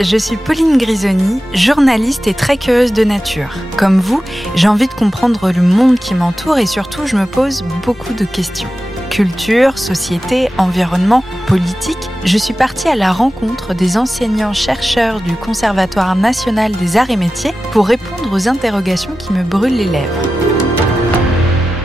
je suis Pauline Grisoni, journaliste et très curieuse de nature. Comme vous, j'ai envie de comprendre le monde qui m'entoure et surtout je me pose beaucoup de questions. Culture, société, environnement, politique, je suis partie à la rencontre des enseignants-chercheurs du Conservatoire national des arts et métiers pour répondre aux interrogations qui me brûlent les lèvres.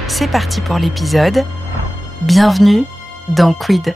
C'est parti pour l'épisode. Bienvenue dans Quid.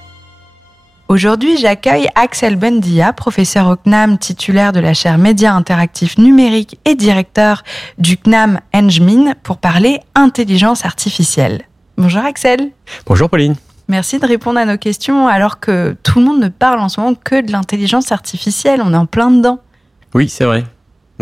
Aujourd'hui, j'accueille Axel Bendia, professeur au CNAM titulaire de la chaire Médias interactifs numériques et directeur du CNAM Engmin pour parler intelligence artificielle. Bonjour Axel. Bonjour Pauline. Merci de répondre à nos questions alors que tout le monde ne parle en ce moment que de l'intelligence artificielle. On est en plein dedans. Oui, c'est vrai.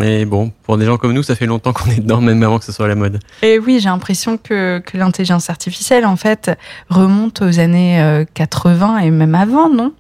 Mais bon, pour des gens comme nous, ça fait longtemps qu'on est dedans, même avant que ce soit à la mode. Et oui, j'ai l'impression que, que l'intelligence artificielle, en fait, remonte aux années 80 et même avant, non?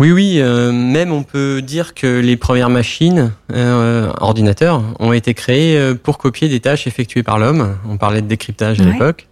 Oui, oui, euh, même on peut dire que les premières machines, euh, ordinateurs, ont été créées euh, pour copier des tâches effectuées par l'homme. On parlait de décryptage à Ouais. l'époque.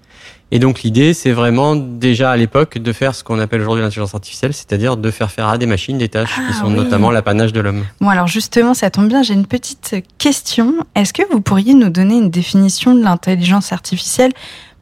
Et donc l'idée, c'est vraiment déjà à l'époque de faire ce qu'on appelle aujourd'hui l'intelligence artificielle, c'est-à-dire de faire faire à des machines des tâches Ah, qui sont oui. notamment l'apanage de l'homme. Bon, alors justement, ça tombe bien, j'ai une petite question. Est-ce que vous pourriez nous donner une définition de l'intelligence artificielle?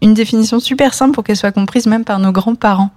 Une définition super simple pour qu'elle soit comprise même par nos grands-parents.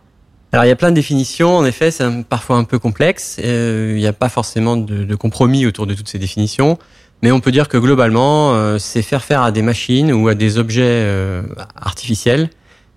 Alors il y a plein de définitions, en effet, c'est parfois un peu complexe. Euh, il n'y a pas forcément de, de compromis autour de toutes ces définitions, mais on peut dire que globalement, euh, c'est faire faire à des machines ou à des objets euh, artificiels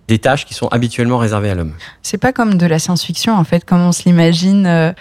des tâches qui sont habituellement réservées à l'homme. C'est pas comme de la science-fiction, en fait, comme on se l'imagine euh,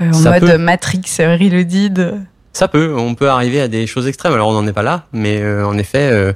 euh, en Ça mode peut. Matrix, euh, Reloaded. Ça peut, on peut arriver à des choses extrêmes. Alors on n'en est pas là, mais euh, en effet, euh,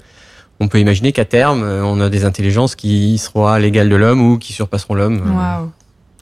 on peut imaginer qu'à terme, on a des intelligences qui seront à l'égal de l'homme ou qui surpasseront l'homme. Waouh,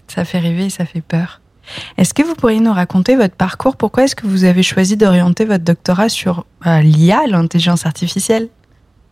ça fait rêver, ça fait peur. Est-ce que vous pourriez nous raconter votre parcours? Pourquoi est-ce que vous avez choisi d'orienter votre doctorat sur l'IA, l'intelligence artificielle?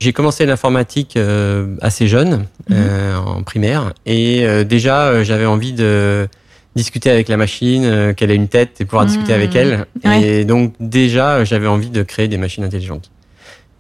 J'ai commencé l'informatique euh, assez jeune, euh, en primaire, et euh, déjà j'avais envie de discuter avec la machine, qu'elle ait une tête et pouvoir Mhm. discuter avec elle. Ouais. Et donc déjà j'avais envie de créer des machines intelligentes.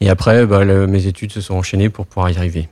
Et après, bah, le- mes études se sont enchaînées pour pouvoir y arriver.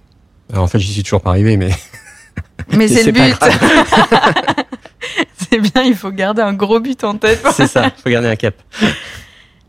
Alors, en fait, j'y suis toujours pas arrivé, mais Mais c'est le but. C'est bien, il faut garder un gros but en tête. c'est ça. Faut garder un cap.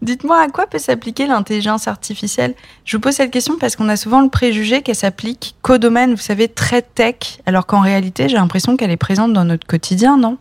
Dites-moi à quoi peut s'appliquer l'intelligence artificielle? Je vous pose cette question parce qu'on a souvent le préjugé qu'elle s'applique qu'au domaine, vous savez, très tech, alors qu'en réalité, j'ai l'impression qu'elle est présente dans notre quotidien, non?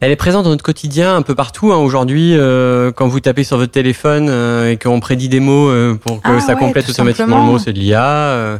Elle est présente dans notre quotidien un peu partout. hein. Aujourd'hui, euh, quand vous tapez sur votre téléphone euh, et qu'on prédit des mots euh, pour que Ah ça ouais, complète automatiquement simplement. le mot, c'est de l'IA.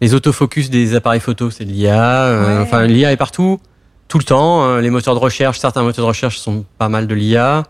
les autofocus des appareils photo, c'est de l'IA. Ouais. Enfin, l'IA est partout, tout le temps. euh, les moteurs de recherche, certains moteurs de recherche sont pas mal de l'IA.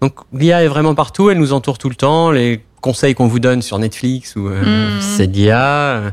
Donc l'IA est vraiment partout. Elle nous entoure tout le temps. Les conseils qu'on vous donne sur Netflix ou euh, Mm. c'est de l'IA. euh.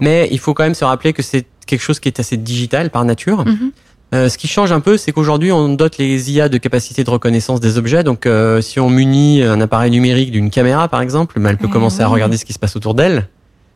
Mais il faut quand même se rappeler que c'est quelque chose qui est assez digital par nature. Mhm. Euh, ce qui change un peu, c'est qu'aujourd'hui, on dote les IA de capacités de reconnaissance des objets. Donc, euh, si on munit un appareil numérique d'une caméra, par exemple, ben, elle peut Eh commencer à regarder ce qui se passe autour d'elle,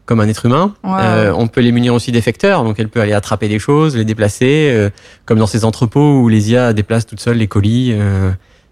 comme un être humain. Wow. Euh, on peut les munir aussi d'effecteurs, donc elle peut aller attraper des choses, les déplacer, euh, comme dans ces entrepôts où les IA déplacent toutes seules les colis.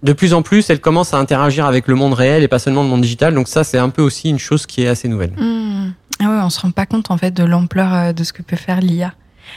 De plus en plus, elle commence à interagir avec le monde réel et pas seulement le monde digital. Donc ça, c'est un peu aussi une chose qui est assez nouvelle. Hmm. Ah ouais, on se rend pas compte en fait de l'ampleur euh, de ce que peut faire l'IA.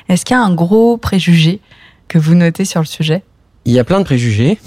Est-ce qu'il y a un gros préjugé que vous notez sur le sujet? Il y a plein de préjugés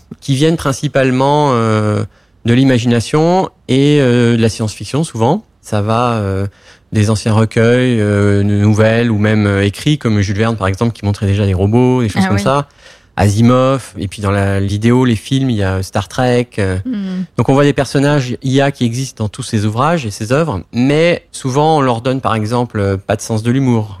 qui viennent principalement euh, de l'imagination et euh, de la science-fiction souvent. Ça va euh, des anciens recueils, de nouvelles ou même écrits comme Jules Verne par exemple qui montrait déjà des robots, des choses Ah comme oui. ça. Asimov et puis dans l'idéo, les films, il y a Star Trek. euh. Hmm. Donc on voit des personnages IA qui existent dans tous ces ouvrages et ces œuvres, mais souvent on leur donne par exemple euh, pas de sens de l'humour,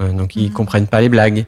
euh, donc ils Mhm. comprennent pas les blagues,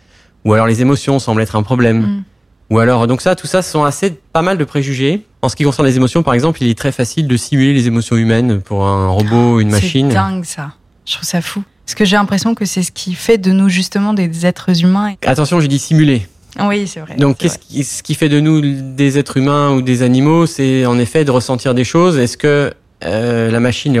ou alors les émotions semblent être un problème. Hmm. Ou alors, donc ça, tout ça, ce sont assez pas mal de préjugés. En ce qui concerne les émotions, par exemple, il est très facile de simuler les émotions humaines pour un robot, une machine. C'est dingue ça. Je trouve ça fou. Parce que j'ai l'impression que c'est ce qui fait de nous justement des êtres humains. Attention, j'ai dit simuler. Oui, c'est vrai. Donc, c'est qu'est-ce qui, ce qui fait de nous des êtres humains ou des animaux C'est en effet de ressentir des choses. Est-ce que euh, la machine les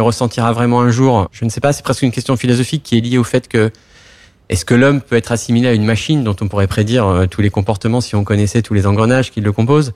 ressentira vraiment un jour? Je ne sais pas. C'est presque une question philosophique qui est liée au fait que est-ce que l'homme peut être assimilé à une machine dont on pourrait prédire euh, tous les comportements si on connaissait tous les engrenages qui le composent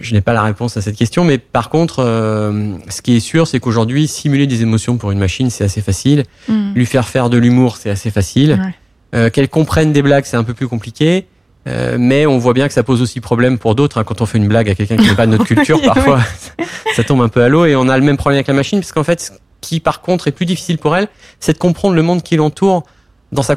Je n'ai pas la réponse à cette question, mais par contre, euh, ce qui est sûr, c'est qu'aujourd'hui, simuler des émotions pour une machine, c'est assez facile. vrai. Hmm. Lui faire faire de l'humour, c'est assez facile. Ouais. Euh, Qu'elle comprenne des blagues, c'est un peu plus compliqué. Euh, mais on voit bien que ça pose aussi problème pour d'autres. Hein. Quand on fait une blague à quelqu'un qui n'est pas de notre culture, parfois ça tombe un peu à l'eau et on a le même problème avec la machine, parce qu'en fait, ce qui par contre est plus difficile pour elle, c'est de comprendre le monde qui l'entoure dans sa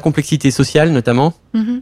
complexité sociale notamment. Mm-hmm.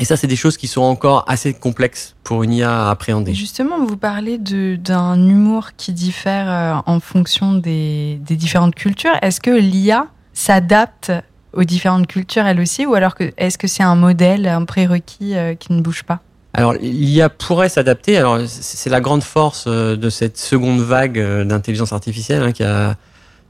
Et ça, c'est des choses qui sont encore assez complexes pour une IA à appréhender. Justement, vous parlez d'un humour qui diffère euh, en fonction des, des différentes cultures. Est-ce que l'IA s'adapte aux différentes cultures elle aussi, ou alors que, est-ce que c'est un modèle, un prérequis euh, qui ne bouge pas? Alors l'IA pourrait s'adapter. Alors c'est la grande force euh, de cette seconde vague d'intelligence artificielle hein, qui a,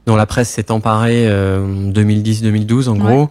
dont la presse s'est emparée en 2010-2012 en gros.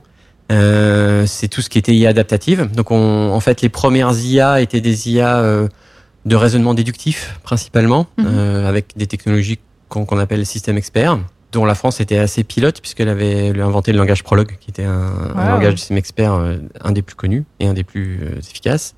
Euh, c'est tout ce qui était IA adaptative. Donc, on, en fait, les premières IA étaient des IA euh, de raisonnement déductif principalement, mhm. euh, avec des technologies qu'on appelle système expert, dont la France était assez pilote puisqu'elle avait inventé le langage Prolog, qui était un, un langage de système expert, un des plus connus et un des plus efficaces.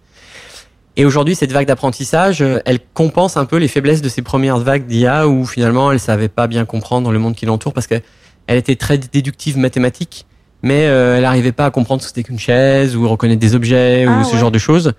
Et aujourd'hui, cette vague d'apprentissage, elle compense un peu les faiblesses de ces premières vagues d'IA où finalement, elle savait pas bien comprendre le monde qui l'entoure parce qu'elle était très déductive mathématique mais euh, elle n'arrivait pas à comprendre ce que c'était qu'une chaise ou reconnaître des objets ou ah ce genre de choses.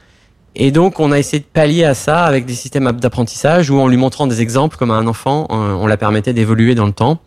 Et donc, on a essayé de pallier à ça avec des systèmes d'apprentissage où, en lui montrant des exemples comme à un enfant, euh, on la permettait d'évoluer dans le temps.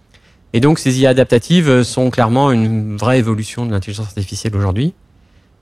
Et donc, ces IA adaptatives euh, sont clairement une vraie évolution de l'intelligence artificielle aujourd'hui.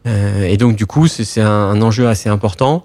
Euh, et donc, du coup, c'est un, un, enjeu assez important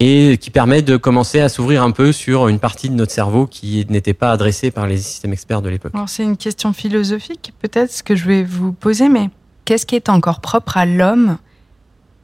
et qui permet de commencer à s'ouvrir un peu sur une partie de notre cerveau qui n'était pas adressée par les systèmes experts de l'époque. c'est une question philosophique peut-être ce que je vais vous poser, mais qu'est-ce qui est encore propre à l'homme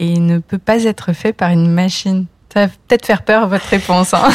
et ne peut pas être fait par une machine? Ça va peut-être faire peur votre réponse. Hein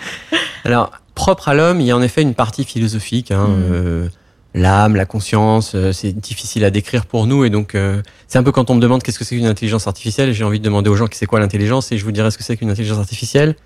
Alors, propre à l'homme, il y a en effet une partie philosophique. Hein, mm. euh, l'âme, la conscience, euh, c'est difficile à décrire pour nous et donc euh, c'est un peu quand on me demande qu'est-ce que c'est qu'une intelligence artificielle, j'ai envie de demander aux gens qui c'est quoi l'intelligence et je vous dirais ce que c'est qu'une intelligence artificielle.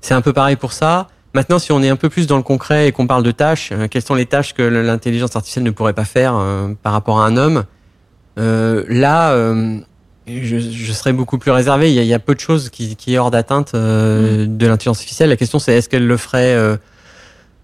C'est un peu pareil pour ça. Maintenant, si on est un peu plus dans le concret et qu'on parle de tâches, euh, quelles sont les tâches que l'intelligence artificielle ne pourrait pas faire par rapport à un homme Là, je, je, serais beaucoup plus réservé. Il y a, il y a peu de choses qui, qui est hors d'atteinte mmh. de l'intelligence artificielle. La question, c'est est-ce qu'elle le ferait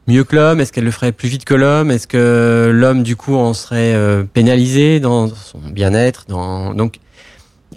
mieux que l'homme? Est-ce qu'elle le ferait plus vite que l'homme? Est-ce que l'homme, du coup, en serait euh, pénalisé dans son bien-être dans... Donc,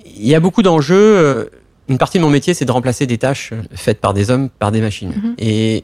il y a beaucoup d'enjeux. Euh, une partie de mon métier, c'est de remplacer des tâches faites par des hommes par des machines. Mhm. Et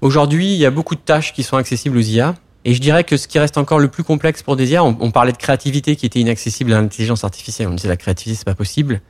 aujourd'hui, il y a beaucoup de tâches qui sont accessibles aux IA. Et je dirais que ce qui reste encore le plus complexe pour des IA, on, on parlait de créativité qui était inaccessible à l'intelligence artificielle. On disait la créativité, c'est pas possible.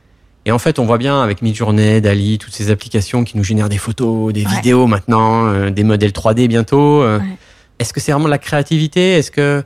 Et en fait, on voit bien avec Midjourney, Dali, toutes ces applications qui nous génèrent des photos, des vidéos maintenant, euh, des modèles 3D bientôt. Euh, est-ce que c'est vraiment de la créativité? Est-ce que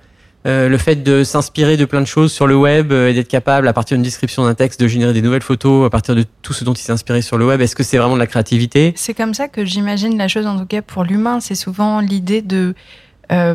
euh, le fait de s'inspirer de plein de choses sur le web et d'être capable, à partir d'une description d'un texte, de générer des nouvelles photos à partir de tout ce dont il s'est inspiré sur le web, est-ce que c'est vraiment de la créativité? C'est comme ça que j'imagine la chose, en tout cas pour l'humain. C'est souvent l'idée de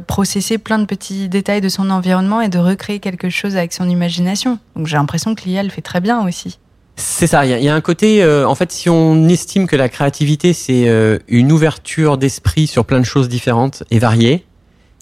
processer plein de petits détails de son environnement et de recréer quelque chose avec son imagination. Donc j'ai l'impression que l'IA le fait très bien aussi. C'est ça. Il y, a un côté, euh, en fait, si on estime que la créativité c'est euh, une ouverture d'esprit sur plein de choses différentes et variées,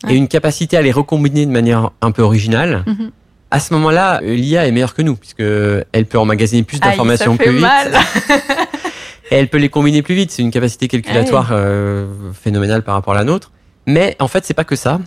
et une capacité à les recombiner de manière un peu originale. Mhm. À ce moment-là, euh, l'IA est meilleure que nous puisque elle peut emmagasiner plus d'informations plus vite. et elle peut les combiner plus vite. C'est une capacité calculatoire phénoménale par rapport à la nôtre. Mais en fait, c'est pas que ça.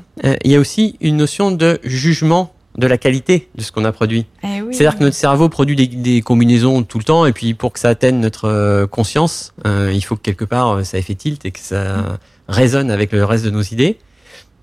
Il y a aussi une notion de jugement de la qualité de ce qu'on a produit. Eh C'est-à-dire que notre cerveau produit des, combinaisons tout le temps, et puis pour que ça atteigne notre euh, conscience, euh, il faut que quelque part euh, ça ait fait tilt et que ça résonne avec le reste de nos idées.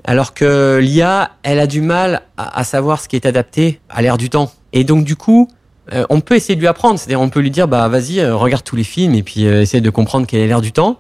Alors que l'IA, elle a du mal à, savoir ce qui est adapté à l'ère du temps. Et donc du coup, on peut essayer de lui apprendre. C'est-à-dire on peut lui dire, bah vas-y, regarde tous les films et puis essaye de comprendre quelle est l'ère du temps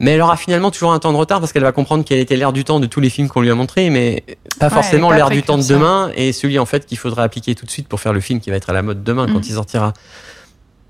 mais elle aura finalement toujours un temps de retard parce qu'elle va comprendre quel était l'air du temps de tous les films qu'on lui a montrés, mais pas forcément l'air du temps de demain et celui en fait qu'il faudra appliquer tout de suite pour faire le film qui va être à la mode demain quand mm. il sortira.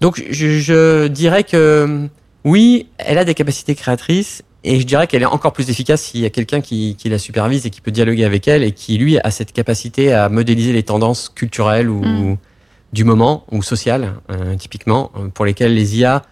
Donc je, je, dirais que oui, elle a des capacités créatrices et je dirais qu'elle est encore plus efficace s'il y a quelqu'un qui, qui, la supervise et qui peut dialoguer avec elle et qui lui a cette capacité à modéliser les tendances culturelles ou mm. du moment ou sociales euh, typiquement pour lesquelles les IA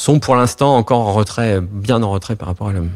sont pour l'instant encore en retrait, bien en retrait par rapport à l'homme.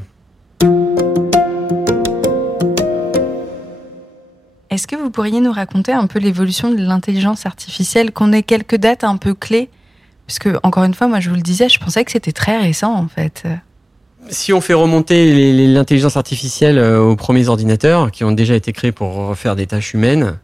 Est-ce que vous pourriez nous raconter un peu l'évolution de l'intelligence artificielle, qu'on ait quelques dates un peu clés? Parce que, encore une fois, moi je vous le disais, je pensais que c'était très récent en fait. Si on fait remonter l'intelligence artificielle euh, aux premiers ordinateurs, qui ont déjà été créés pour faire des tâches humaines,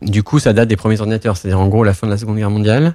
du coup ça date des premiers ordinateurs, c'est-à-dire en gros la fin de la Seconde Guerre mondiale.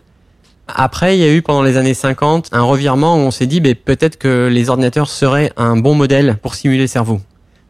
Après, il y a eu pendant les années 50 un revirement où on s'est dit ben, peut-être que les ordinateurs seraient un bon modèle pour simuler le cerveau.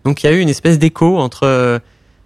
Donc il y a eu une espèce d'écho entre euh,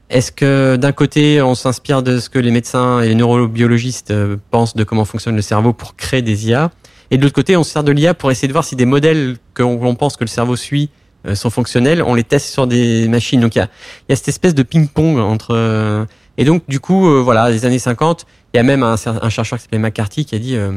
est-ce que d'un côté on s'inspire de ce que les médecins et les neurobiologistes euh, pensent de comment fonctionne le cerveau pour créer des IA et de l'autre côté on se sert de l'IA pour essayer de voir si des modèles que l'on pense que le cerveau suit euh, sont fonctionnels, on les teste sur des machines. Donc il y a, il y a cette espèce de ping-pong entre et donc du coup voilà les années 50 il y a même un, un chercheur qui s'appelait McCarthy qui a dit euh,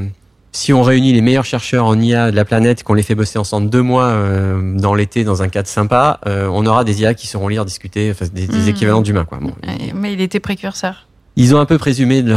si on réunit les meilleurs chercheurs en IA de la planète, qu'on les fait bosser ensemble deux mois euh, dans l'été dans un cadre sympa, euh, on aura des IA qui seront lire, discuter, enfin, des, des mmh. équivalents d'humains. Quoi. Bon. Mais il était précurseur. Ils ont un peu présumé de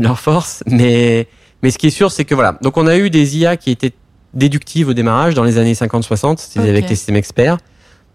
leur, force, mais mais ce qui est sûr, c'est que voilà. Donc on a eu des IA qui étaient déductives au démarrage dans les années 50-60, c'était avec les systèmes experts.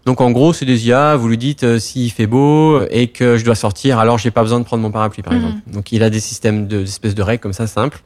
Donc en gros, c'est des IA, vous lui dites euh, s'il fait beau et que je dois sortir, alors j'ai pas besoin de prendre mon parapluie par mhm. exemple. Donc il a des systèmes d'espèces de, règles comme ça simples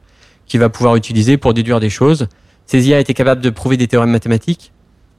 qu'il va pouvoir utiliser pour déduire des choses. Ces IA étaient capables de prouver des théorèmes mathématiques.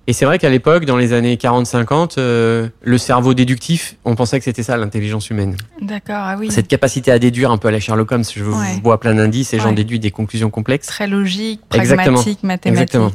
Et c'est vrai qu'à l'époque, dans les années 40-50, euh, le cerveau déductif, on pensait que c'était ça l'intelligence humaine. D'accord, ah oui. Cette capacité à déduire un peu à la Sherlock Holmes, je vous vois plein d'indices et j'en déduis des conclusions complexes. Très logique, pragmatique, mathématique. Exactement.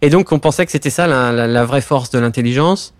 Et donc on pensait que c'était ça la, la vraie force de l'intelligence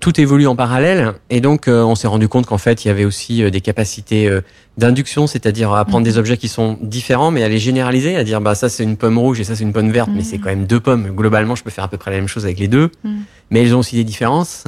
tout évolue en parallèle et donc euh, on s'est rendu compte qu'en fait il y avait aussi euh, des capacités euh, d'induction, c'est-à-dire à prendre des mhm. objets qui sont différents mais à les généraliser, à dire bah ça c'est une pomme rouge et ça c'est une pomme verte, mais c'est mhm. quand même deux pommes. Globalement, je peux faire à peu près la même chose avec les deux, mhm. mais elles ont aussi des différences.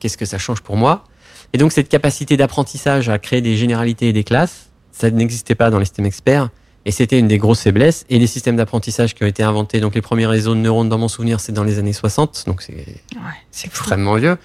Qu'est-ce que ça change pour moi? Et donc cette capacité d'apprentissage à créer des généralités et des classes, ça n'existait pas dans les systèmes experts. Et c'était une des grosses faiblesses. Et les systèmes d'apprentissage qui ont été inventés, donc les premiers réseaux de neurones dans mon souvenir, c'est dans les années 60, donc c'est ouais, extrêmement vieux,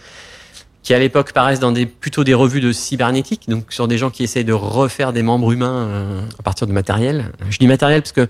qui à l'époque paraissent dans des, plutôt des revues de cybernétique, donc sur des gens qui essayent de refaire des membres humains euh, à partir de matériel. Je dis matériel parce que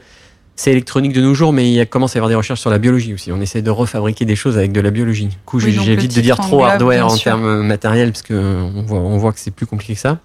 c'est électronique de nos jours, mais il commence à y avoir des recherches sur la biologie aussi. On essaie de refabriquer des choses avec de la biologie. Du coup, j'évite de dire trop hardware en termes matériels, parce que on voit, on voit que c'est plus compliqué que ça.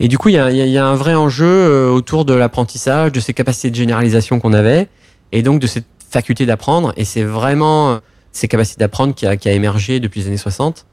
Et du coup, il y a, y a, un vrai enjeu euh, autour de l'apprentissage, de ces capacités de généralisation qu'on avait, et donc de cette faculté d'apprendre. Et c'est vraiment euh, ces capacités d'apprendre qui a, qui a émergé depuis les années 60,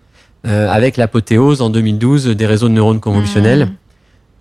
euh, avec l'apothéose en 2012 des réseaux de neurones convolutionnels. Mmh.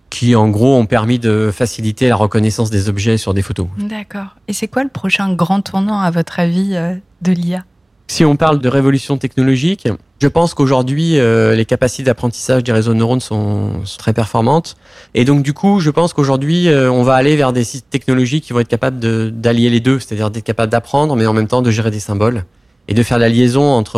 qui en gros ont permis de faciliter la reconnaissance des objets sur des photos. D'accord. Et c'est quoi le prochain grand tournant à votre avis de l'IA si on parle de révolution technologique, je pense qu'aujourd'hui, euh, les capacités d'apprentissage des réseaux de neurones sont, très performantes. Et donc, du coup, je pense qu'aujourd'hui, euh, on va aller vers des technologies qui vont être capables d'allier les deux, c'est-à-dire d'être capables d'apprendre, mais en même temps de gérer des symboles et de faire la liaison entre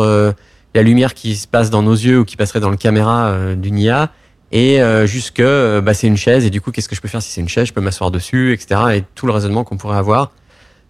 euh, la lumière qui se passe dans nos yeux ou qui passerait dans le caméra d'une IA et jusque bah, c'est une chaise et du coup qu'est-ce que je peux faire si c'est une chaise? Je peux m'asseoir dessus etc et tout le raisonnement qu'on pourrait avoir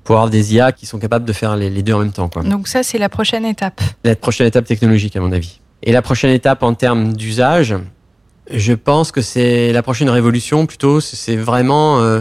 pour avoir des IA qui sont capables de faire les, deux en même temps. Quoi. Donc ça, c'est la prochaine étape. La prochaine étape technologique, à mon avis. Et la prochaine étape en termes d'usage, je pense que c'est la prochaine révolution plutôt. C'est vraiment euh,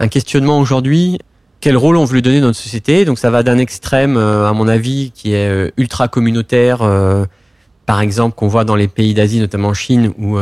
un questionnement aujourd'hui. Quel rôle on veut lui donner dans notre société? Donc ça va d'un extrême, euh, à mon avis, qui est euh, ultra communautaire, par exemple qu'on voit dans les pays d'Asie, notamment en Chine, où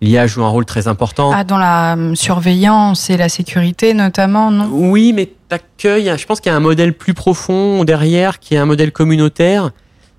l'IA joue un rôle très important. Ah, dans la surveillance et la sécurité notamment, non? Oui, mais que. Je pense qu'il y a un modèle plus profond derrière, qui est un modèle communautaire.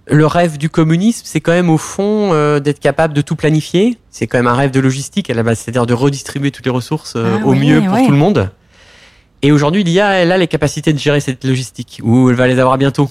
Le rêve du communisme, c'est quand même au fond euh, d'être capable de tout planifier. C'est quand même un rêve de logistique à la base, c'est-à-dire de redistribuer toutes les ressources euh, ah au mieux pour tout le monde. Et aujourd'hui, l'IA, elle a les capacités de gérer cette logistique, ou elle va les avoir bientôt.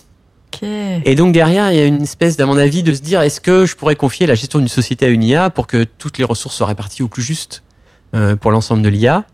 Et donc derrière, il y a une espèce, d'à mon avis, de se dire est-ce que je pourrais confier la gestion d'une société à une IA pour que toutes les ressources soient réparties au plus juste euh, pour l'ensemble de l'IA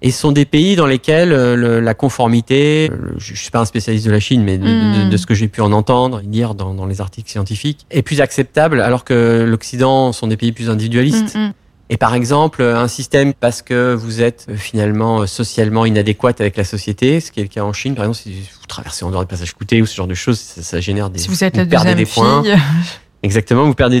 Et ce sont des pays dans lesquels euh, la conformité, euh, je, ne suis pas un spécialiste de la Chine, mais de, de, hmm. ce que j'ai pu en entendre, lire dans, dans, les articles scientifiques, est plus acceptable, alors que l'Occident sont des pays plus individualistes. Hmm, hmm. Et par exemple, un système parce que vous êtes euh, finalement socialement inadéquate avec la société, ce qui est le cas en Chine, par exemple, si vous traversez en dehors des passages coûtés ou ce genre de choses, ça, génère des. Si vous êtes la perdez des points. Exactement, vous perdez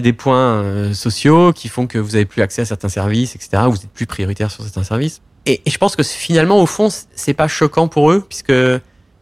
des points sociaux qui font que vous avez plus accès à certains services, etc. Vous êtes plus prioritaire sur certains services. Et, et je pense que finalement, au fond, c'est pas choquant pour eux, puisque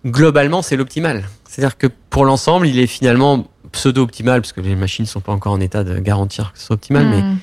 globalement, c'est l'optimal. C'est-à-dire que pour l'ensemble, il est finalement pseudo-optimal, parce que les machines ne sont pas encore en état de garantir que ce soit optimal, mais hmm.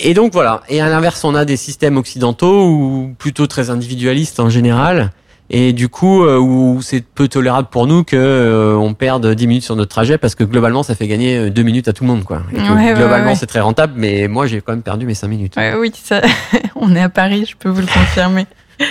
Et donc voilà. Et à l'inverse, on a des systèmes occidentaux ou plutôt très individualistes en général. Et du coup, euh, où c'est peu tolérable pour nous que euh, on perde 10 minutes sur notre trajet parce que globalement, ça fait gagner 2 minutes à tout le monde, quoi. Et globalement, c'est très rentable, mais moi, j'ai quand même perdu mes 5 minutes. oui, ça... on est à Paris, je peux vous le confirmer.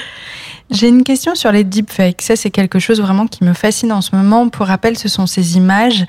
J'ai une question sur les deepfakes. Ça, c'est quelque chose vraiment qui me fascine en ce moment. Pour rappel, ce sont ces images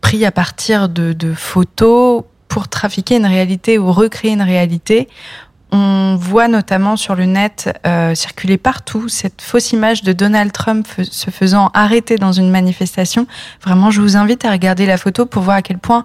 prises à partir de, de photos pour trafiquer une réalité ou recréer une réalité. On voit notamment sur le net euh, circuler partout cette fausse image de Donald Trump se faisant arrêter dans une manifestation. Vraiment, je vous invite à regarder la photo pour voir à quel point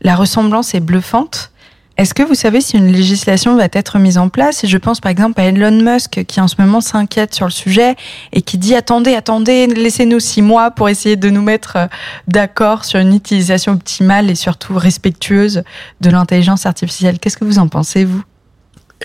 la ressemblance est bluffante. Est-ce que vous savez si une législation va être mise en place? Je pense par exemple à Elon Musk qui en ce moment s'inquiète sur le sujet et qui dit attendez, attendez, laissez-nous six mois pour essayer de nous mettre euh, d'accord sur une utilisation optimale et surtout respectueuse de l'intelligence artificielle. Qu'est-ce que vous en pensez, vous?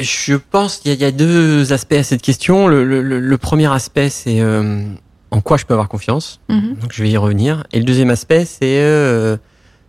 Je pense qu'il y, a deux aspects à cette question. Le, premier aspect, c'est euh, en quoi je peux avoir confiance. Mhm. Donc je vais y revenir. Et le deuxième aspect, c'est euh,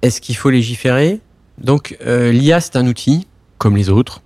est-ce qu'il faut légiférer? Donc euh, l'IA, c'est un outil comme les autres.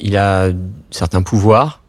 il a certains pouvoirs.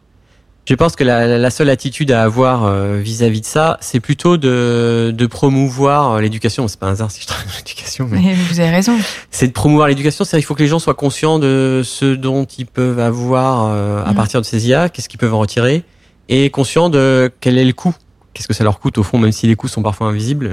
Je pense que la, la seule attitude à avoir euh, vis-à-vis de ça, c'est plutôt de, de promouvoir euh, l'éducation. C'est pas un hasard si je travaille dans l'éducation, mais, vous avez raison. C'est de promouvoir l'éducation. C'est il faut que les gens soient conscients de ce dont ils peuvent avoir euh, à mm. partir de ces IA, qu'est-ce qu'ils peuvent en retirer, et conscients de quel est le coût. Qu'est-ce que ça leur coûte au fond, même si les coûts sont parfois invisibles.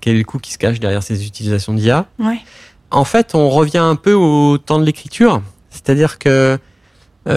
quel est le coût qui se cache derrière ces utilisations d'IA ouais. En fait, on revient un peu au temps de l'écriture, c'est-à-dire que euh,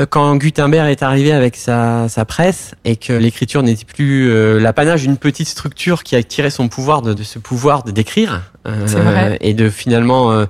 quand Gutenberg est arrivé avec sa, sa presse et que l'écriture n'était plus euh, l'apanage d'une petite structure qui a tiré son pouvoir de, de ce pouvoir de d'écrire euh, et de finalement euh,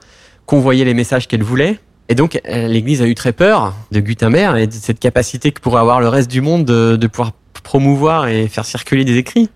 convoyer les messages qu'elle voulait. Et donc l'Église a eu très peur de Gutenberg et de cette capacité que pourrait avoir le reste du monde de, de pouvoir promouvoir et faire circuler des écrits.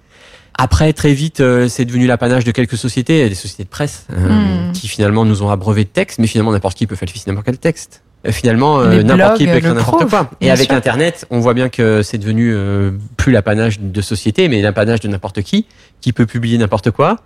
Après, très vite, c'est devenu l'apanage de quelques sociétés, des sociétés de presse, hmm. qui finalement nous ont abreuvé de textes, mais finalement n'importe qui peut falsifier n'importe quel texte. Euh, finalement euh, n'importe qui peut écrire n'importe quoi. Et avec Internet, on voit bien que c'est devenu euh, plus l'apanage de société, mais l'apanage de n'importe qui, qui peut publier n'importe quoi.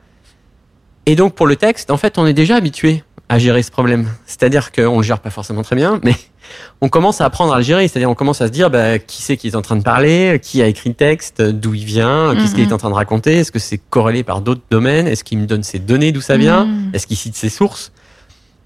Et donc pour le texte, en fait, on est déjà habitué à gérer ce problème. C'est-à-dire qu'on le gère pas forcément très bien, mais on commence à apprendre à le gérer. C'est-à-dire on commence à se dire bah, qui c'est qui est en train de parler, qui a écrit le texte, d'où il vient, qu'est-ce qu'il est mhm. en train de raconter, est-ce que c'est corrélé par d'autres domaines, est-ce qu'il me donne ses données d'où ça vient, mhm. est-ce qu'il cite ses sources.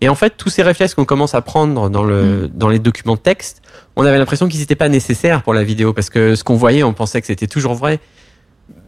Et en fait, tous ces réflexes qu'on commence à prendre dans, le, mm. dans les documents de texte, on avait l'impression qu'ils n'étaient pas nécessaires pour la vidéo parce que ce qu'on voyait, on pensait que c'était toujours vrai.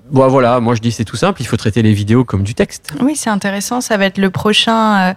Bon, voilà, moi je dis c'est tout simple, il faut traiter les vidéos comme du texte. Oui, c'est intéressant, ça va être le prochain. Euh,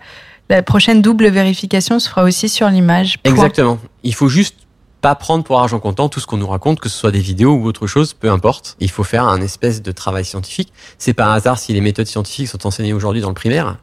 la prochaine double vérification se fera aussi sur l'image. Exactement. Il faut juste pas prendre pour argent comptant tout ce qu'on nous raconte, que ce soit des vidéos ou autre chose, peu importe. Il faut faire un espèce de travail scientifique. C'est pas un hasard si les méthodes scientifiques sont enseignées aujourd'hui dans le primaire.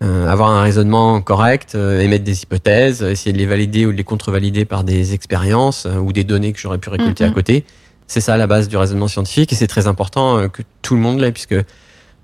Euh, avoir un raisonnement correct, euh, émettre des hypothèses, essayer de les valider ou de les contrevalider par des expériences euh, ou des données que j'aurais pu récolter à côté. C'est ça la base du raisonnement scientifique et c'est très important que tout le monde l'ait puisque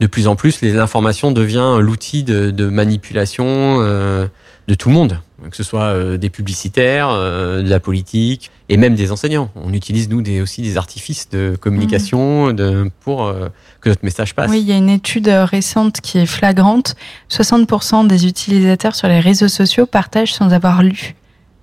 de plus en plus l'information devient l'outil de, de, manipulation de tout le monde que ce soit euh, des publicitaires, euh, de la politique et même des enseignants. On utilise nous des, aussi des artifices de communication de, pour euh, que notre message passe. Oui, il y a une étude récente qui est flagrante. 60% des utilisateurs sur les réseaux sociaux partagent sans avoir lu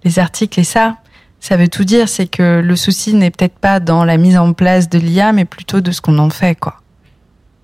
les articles et ça, ça veut tout dire. C'est que le souci n'est peut-être pas dans la mise en place de l'IA, mais plutôt de ce qu'on en fait, quoi.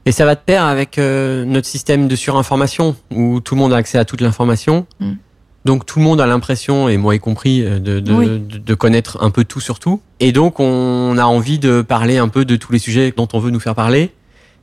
Et ça va de pair avec notre système de surinformation où tout le monde a accès à toute l'information. Mmh. Donc tout le monde a l'impression, et moi y compris, euh, de, de, de, connaître un peu tout sur tout. Et donc on a envie de parler un peu de tous les sujets dont on veut nous faire parler.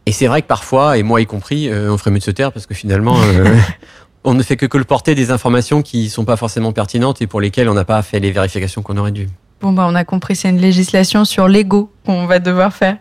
Et c'est vrai que parfois, et moi y compris, euh, on ferait mieux de se taire parce que finalement, euh, on ne fait que colporter des informations qui sont pas forcément pertinentes et pour lesquelles on n'a pas fait les vérifications qu'on aurait dû. Bon bah on a compris, c'est une législation sur l'ego qu'on va devoir faire.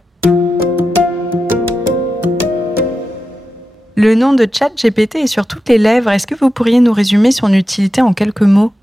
Le nom de ChatGPT est sur toutes les lèvres. Est-ce que vous pourriez nous résumer son utilité en quelques mots?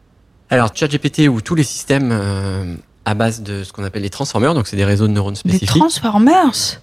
Alors, ChatGPT ou tous les systèmes euh, à base de ce qu'on appelle les transformers, donc c'est des réseaux de neurones spécifiques. Les transformers?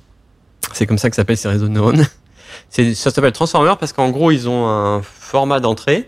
C'est comme ça que s'appellent ces réseaux de neurones. ça s'appelle transformer parce qu'en gros, ils ont un format d'entrée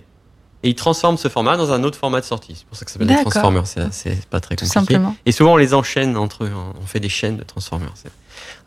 et ils transforment ce format dans un autre format de sortie. C'est pour ça que ça s'appelle des transformers. C'est pas très compliqué. Simplement. Et souvent, on les enchaîne entre eux. On fait des chaînes de transformers. C'est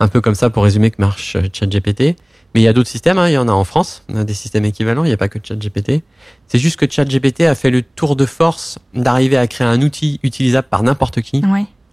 un peu comme ça pour résumer que marche euh, ChatGPT. Mais il y a d'autres systèmes, hein. il y en a en France, on a des systèmes équivalents, il n'y a pas que ChatGPT. C'est juste que ChatGPT a fait le tour de force d'arriver à créer un outil utilisable par n'importe qui.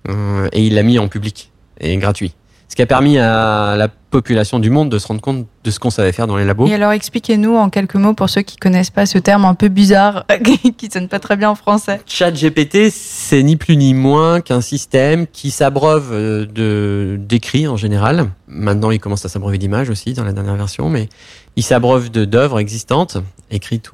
Euh, et il l'a mis en public et gratuit. Ce qui a permis à la population du monde de se rendre compte de ce qu'on savait faire dans les labos. Et alors expliquez-nous en quelques mots pour ceux qui connaissent pas ce terme un peu bizarre qui sonne pas très bien en français. ChatGPT, c'est ni plus ni moins qu'un système qui s'abreuve euh, de d'écrits en général. Maintenant, il commence à s'abreuver d'images aussi dans la dernière version, mais il s'abreuve de d'œuvres existantes, écrites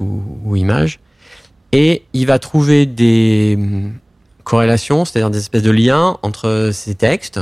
ou, ou images, et il va trouver des hum, corrélations, c'est-à-dire des espèces de liens entre ces textes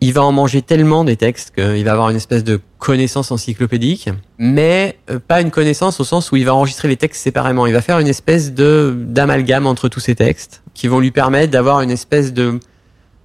il va en manger tellement des textes qu'il va avoir une espèce de connaissance encyclopédique, mais euh, pas une connaissance au sens où il va enregistrer les textes séparément. Il va faire une espèce de d'amalgame entre tous ces textes qui vont lui permettre d'avoir une espèce de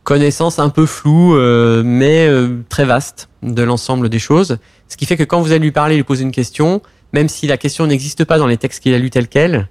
connaissance un peu floue, euh, mais euh, très vaste de l'ensemble des choses. Ce qui fait que quand vous allez lui parler, lui poser une question, même si la question n'existe pas dans les textes qu'il a lus tels quels,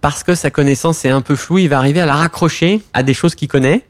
parce que sa connaissance est un peu floue, il va arriver à la raccrocher à des choses qu'il connaît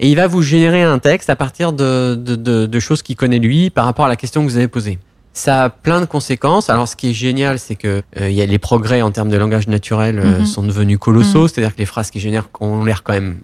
et il va vous générer un texte à partir de, de, de, de choses qu'il connaît lui par rapport à la question que vous avez posée. Ça a plein de conséquences. Alors, ce qui est génial, c'est que euh, il y a les progrès en termes de langage naturel euh, Mhm. sont devenus colossaux. Mhm. C'est-à-dire que les phrases qui génèrent ont l'air quand même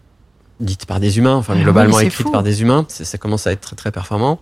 dites par des humains, enfin Ah oui, globalement écrites fou. par des humains. Ça commence à être très très performant.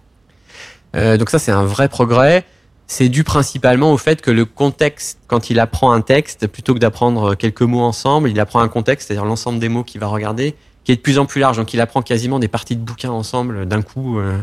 Euh, donc ça, c'est un vrai progrès. C'est dû principalement au fait que le contexte, quand il apprend un texte, plutôt que d'apprendre quelques mots ensemble, il apprend un contexte, c'est-à-dire l'ensemble des mots qu'il va regarder, qui est de plus en plus large. Donc il apprend quasiment des parties de bouquins ensemble d'un coup. euh.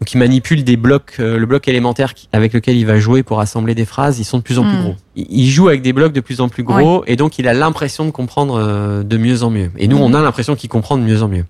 Donc il manipule des blocs, euh, le bloc élémentaire avec lequel il va jouer pour assembler des phrases, ils sont de plus en plus Hmm. gros. Il joue avec des blocs de plus en plus gros et donc il a l'impression de comprendre euh, de mieux en mieux. Et nous, Mhm. on a l'impression qu'il comprend de mieux en mieux.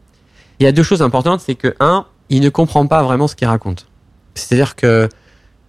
Il y a deux choses importantes, c'est que un, il ne comprend pas vraiment ce qu'il raconte. C'est-à-dire que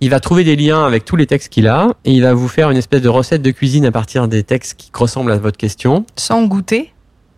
il va trouver des liens avec tous les textes qu'il a et il va vous faire une espèce de recette de cuisine à partir des textes qui ressemblent à votre question. Sans goûter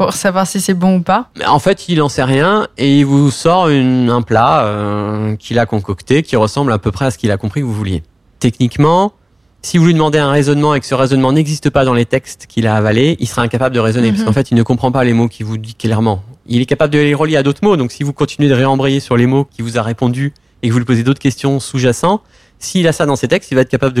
pour savoir si c'est bon ou pas. En fait, il en sait rien et il vous sort une- un plat euh, qu'il a concocté qui ressemble à peu près à ce qu'il a compris que vous vouliez. Techniquement, si vous lui demandez un raisonnement et que ce raisonnement n'existe pas dans les textes qu'il a avalés, il sera incapable de raisonner Mhm. parce qu'en fait, il ne comprend pas les mots qu'il vous dit clairement. Il est capable de les relier à d'autres mots. Donc, si vous continuez de réembrayer sur les mots qui vous a répondu et que vous lui posez d'autres questions sous-jacents, s'il a ça dans ses textes, il va être capable de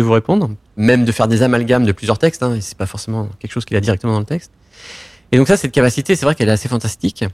vous répondre, même de faire des amalgames de plusieurs textes. Hein, c'est pas forcément quelque chose qu'il a directement dans le texte. Et donc ça, cette capacité, c'est vrai qu'elle est assez fantastique.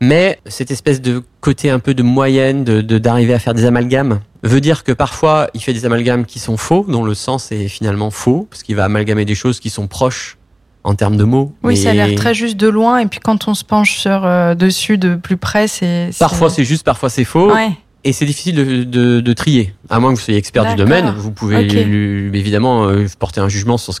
Mais cette espèce de côté un peu de moyenne, de d'arriver à faire des amalgames, veut dire que parfois il fait des amalgames qui sont faux, dont le sens est finalement faux, parce qu'il va amalgamer des choses qui sont proches en termes de mots. Oui, ça a l'air très juste de loin et puis quand on se penche sur euh, dessus de plus près, c'est Parfois c'est juste, parfois c'est faux, Ouais. et c'est difficile de, de, de trier. À moins que vous soyez expert du domaine, vous pouvez lui- évidemment euh, porter un jugement sur ce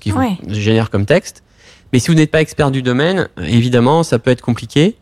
qui Ouais. vous génère comme texte. Mais si vous n'êtes pas expert du domaine, évidemment, ça peut être compliqué.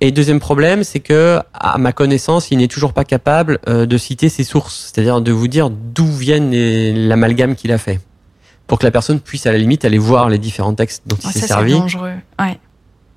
Et deuxième problème, c'est que, à ma connaissance, il n'est toujours pas capable euh, de citer ses sources, c'est-à-dire de vous dire d'où viennent l'amalgame qu'il a fait, pour que la personne puisse à la limite aller voir les différents textes dont il Ouais, s'est ça, c'est servi. dangereux. Ouais.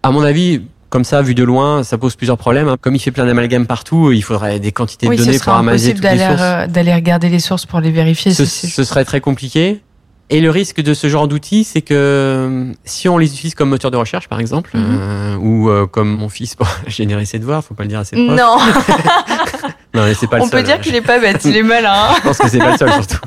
À mon avis, comme ça, vu de loin, ça pose plusieurs problèmes. hein. Comme il fait plein d'amalgames partout, il faudrait des quantités Oui, de données pour ramasser toutes les sources. d'aller regarder les sources pour les vérifier. ce, ce serait très compliqué. Et le risque de ce genre d'outils, c'est que euh, si on les utilise comme moteur de recherche, par exemple, Mhm. euh, ou euh, comme mon fils pour générer ses devoirs, faut pas le dire à ses profs. Non, Non, mais c'est pas le on peut seul. dire qu'il est pas bête, il est malin. Je pense que c'est pas le seul surtout.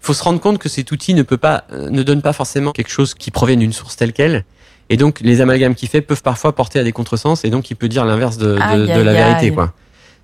faut se rendre compte que cet outil ne peut pas, euh, ne donne pas forcément quelque chose qui provient d'une source telle quelle. Et donc, les amalgames qu'il fait peuvent parfois porter à des contresens, et donc il peut dire l'inverse de, de, la vérité, quoi.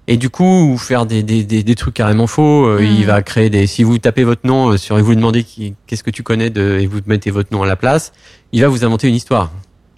Et du coup, ou faire des, des, des, des trucs carrément faux, euh, il va créer des. Si vous tapez votre nom euh, sur et vous demandez qu'est-ce que tu connais de, et vous mettez votre nom à la place, il va vous inventer une histoire.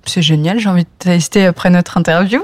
C'est génial, j'ai envie de tester après notre interview.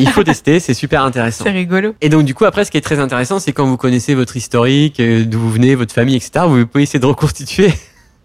Il faut tester, c'est super intéressant. C'est rigolo. Et donc du coup après ce qui est très intéressant c'est quand vous connaissez votre historique, euh, d'où vous venez, votre famille, etc. Vous pouvez essayer de reconstituer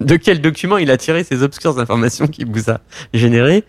de quel document il a tiré ces obscures informations qu'il vous a générées.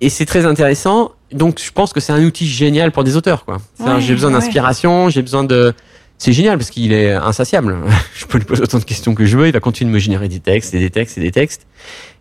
Et c'est très intéressant. Donc je pense que c'est un outil génial pour des auteurs quoi. Ouais, j'ai besoin ouais. d'inspiration, j'ai besoin de c'est génial parce qu'il est insatiable. je peux lui poser autant de questions que je veux, il va continuer de me générer des textes et des textes et des textes.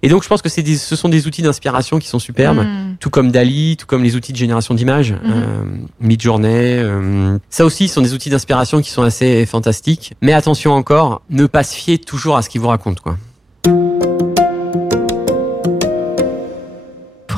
Et donc je pense que c'est des, ce sont des outils d'inspiration qui sont superbes Mm. tout comme Dali, tout comme les outils de génération d'images, euh, Midjourney. euh, ça aussi sont des outils d'inspiration qui sont assez fantastiques. Mais attention encore, ne pas se fier toujours à ce qu'ils vous racontent. Quoi.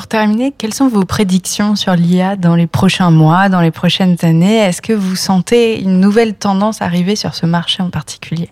Pour terminer, quelles sont vos prédictions sur l'IA dans les prochains mois, dans les prochaines années? Est-ce que vous sentez une nouvelle tendance arriver sur ce marché en particulier?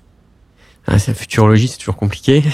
Ah, c'est la futurologie, c'est toujours compliqué.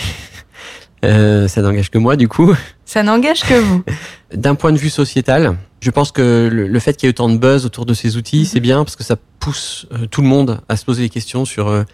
Euh, ça n'engage que moi, du coup. Ça n'engage que vous. D'un point de vue sociétal, je pense que le, fait qu'il y ait autant de buzz autour de ces outils, c'est bien parce que ça pousse euh, tout le monde à se poser des questions sur euh,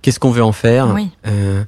qu'est-ce qu'on veut en faire. Oui. Euh,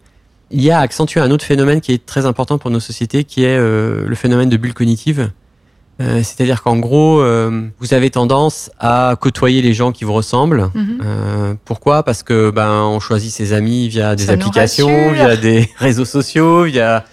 y a accentué un autre phénomène qui est très important pour nos sociétés, qui est euh, le phénomène de bulle cognitive. Euh, C'est-à-dire qu'en gros, euh, vous avez tendance à côtoyer les gens qui vous ressemblent. Mhm. Pourquoi? Parce que ben on choisit ses amis via des Ça applications, via des réseaux sociaux, via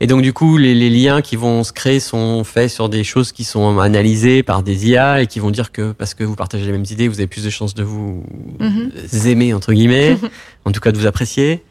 et donc du coup les, les liens qui vont se créer sont faits sur des choses qui sont analysées par des IA et qui vont dire que parce que vous partagez les mêmes idées, vous avez plus de chances de vous Mhm. aimer entre guillemets, en tout cas de vous apprécier.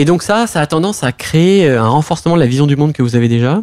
Et donc ça, ça a tendance à créer un renforcement de la vision du monde que vous avez déjà.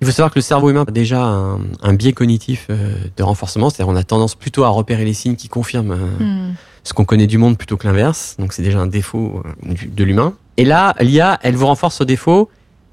Il faut savoir que le cerveau humain a déjà un, un biais cognitif euh, de renforcement, c'est-à-dire on a tendance plutôt à repérer les signes qui confirment euh, Hmm. ce qu'on connaît du monde plutôt que l'inverse. Donc c'est déjà un défaut euh, de l'humain. Et là, l'IA, elle vous renforce ce défaut.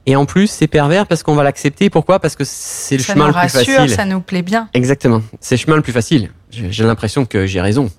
Et en plus, c'est pervers parce qu'on va l'accepter. Pourquoi? Parce que c'est le Ça chemin nous le plus facile. ça nous plaît bien. Exactement. C'est le chemin le plus facile. J'ai j'ai l'impression que j'ai raison.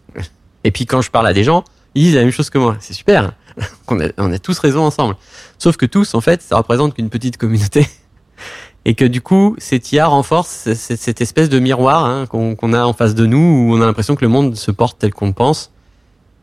Et puis quand je parle à des gens, ils disent la même chose que moi. C'est super. on, a, on a tous raison ensemble. Sauf que tous, en fait, ça représente qu'une petite communauté. Et que du coup, cette IA renforce cette espèce de miroir hein, qu'on qu'on a en face de nous, où on a l'impression que le monde se porte tel qu'on le pense.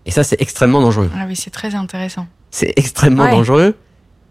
Et ça, c'est extrêmement dangereux. Ah oui, c'est très intéressant. C'est extrêmement Ouais. dangereux.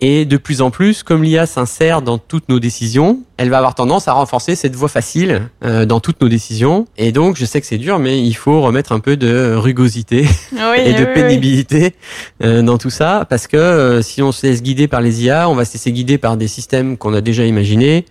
Et de plus en plus, comme l'IA s'insère dans toutes nos décisions, elle va avoir tendance à renforcer cette voie facile euh, dans toutes nos décisions. Et donc, je sais que c'est dur, mais il faut remettre un peu de rugosité Oui, et de oui, oui. pénibilité euh, dans tout ça, parce que euh, si on se laisse guider par les IA, on va se laisser guider par des systèmes qu'on a déjà imaginés.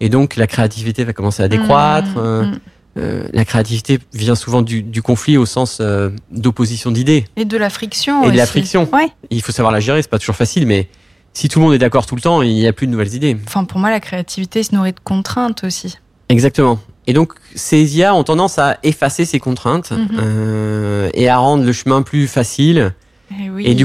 Et donc, la créativité va commencer à décroître. Hmm, euh, la créativité vient souvent du, du conflit au sens euh, d'opposition d'idées. Et de la friction Et de la friction. Ouais. Il faut savoir la gérer, c'est pas toujours facile, mais si tout le monde est d'accord tout le temps, il n'y a plus de nouvelles idées. Enfin, pour moi, la créativité se nourrit de contraintes aussi. Exactement. Et donc, ces IA ont tendance à effacer ces contraintes Mhm. euh, et à rendre le chemin plus facile. Et, oui. Et du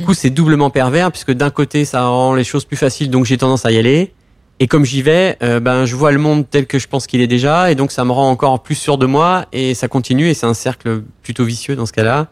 coup, c'est doublement pervers puisque d'un côté, ça rend les choses plus faciles, donc j'ai tendance à y aller. Et comme j'y vais, euh, ben je vois le monde tel que je pense qu'il est déjà, et donc ça me rend encore plus sûr de moi, et ça continue, et c'est un cercle plutôt vicieux dans ce cas-là.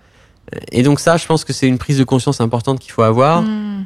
Et donc ça, je pense que c'est une prise de conscience importante qu'il faut avoir. Hmm.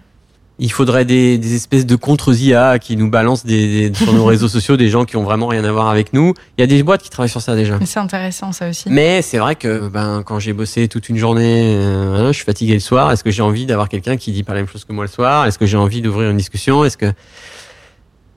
Il faudrait des, des espèces de contre-IA qui nous balancent des, des- sur nos réseaux sociaux des gens qui ont vraiment rien à voir avec nous. Il y a des boîtes qui travaillent sur ça déjà. C'est intéressant, ça aussi. Mais c'est vrai que ben quand j'ai bossé toute une journée, euh, je suis fatigué le soir. Est-ce que j'ai envie d'avoir quelqu'un qui dit pas la même chose que moi le soir? Est-ce que j'ai envie d'ouvrir une discussion? Est-ce que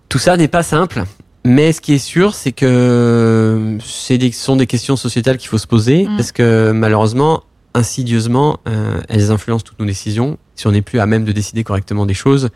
tout ça n'est pas simple Mais ce qui est sûr, c'est que des, ce sont des questions sociétales qu'il faut se poser Mm. parce que malheureusement, insidieusement, euh, elles influencent toutes nos décisions. Si on n'est plus à même de décider correctement des choses,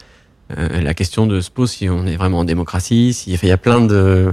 euh, la question de se pose si on est vraiment en démocratie. S'il y a- il y a plein de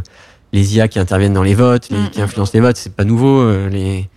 les IA qui interviennent dans les votes, les, Mm. qui influencent les votes, c'est pas nouveau. euh, les,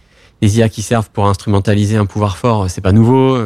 les IA qui servent pour instrumentaliser un pouvoir fort, c'est pas nouveau.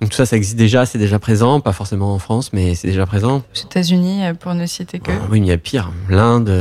donc tout ça, ça existe déjà, c'est déjà présent, pas forcément en France, mais c'est déjà présent. Aux États-Unis, pour ne citer que. Ah oui, mais il y a pire. L'Inde,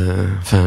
enfin,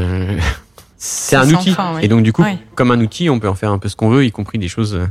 c'est un outil. fin, oui. Et donc du coup, Oui. comme un outil, on peut en faire un peu ce qu'on veut, y compris des choses euh,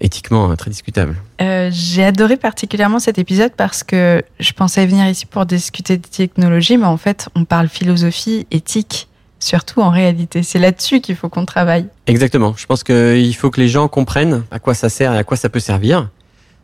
éthiquement euh, très discutables. Euh, J'ai adoré particulièrement cet épisode parce que je pensais venir ici pour discuter de technologie, mais en fait, on parle philosophie, éthique, surtout en réalité. C'est là-dessus qu'il faut qu'on travaille. Exactement. Je pense qu'il faut que les gens comprennent à quoi ça sert et à quoi ça peut servir.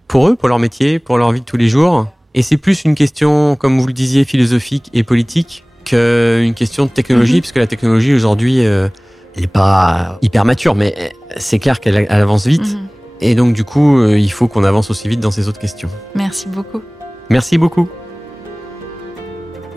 Pour eux, pour leur métier, pour leur vie de tous les jours. Et c'est plus une question, comme vous le disiez, philosophique et politique qu'une question de technologie, Mhm. puisque la technologie aujourd'hui, euh, elle n'est pas hyper mature, mais euh, c'est clair qu'elle elle avance vite. Mhm. Et donc, du coup, euh, il faut qu'on avance aussi vite dans ces autres questions. Merci beaucoup. Merci beaucoup.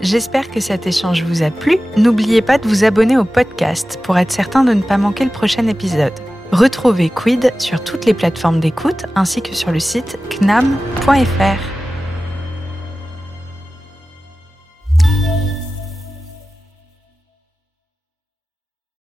J'espère que cet échange vous a plu. N'oubliez pas de vous abonner au podcast pour être certain de ne pas manquer le prochain épisode. Retrouvez Quid sur toutes les plateformes d'écoute ainsi que sur le site knam.fr.